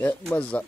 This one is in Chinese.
哎，么子？